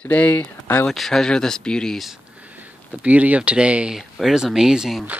Today I would treasure this beauties, the beauty of today, for it is amazing.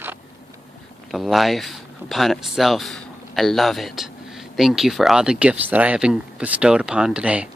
The life upon itself, I love it. Thank you for all the gifts that I have been bestowed upon today.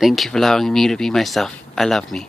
Thank you for allowing me to be myself. I love me.